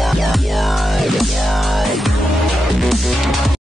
Yeah.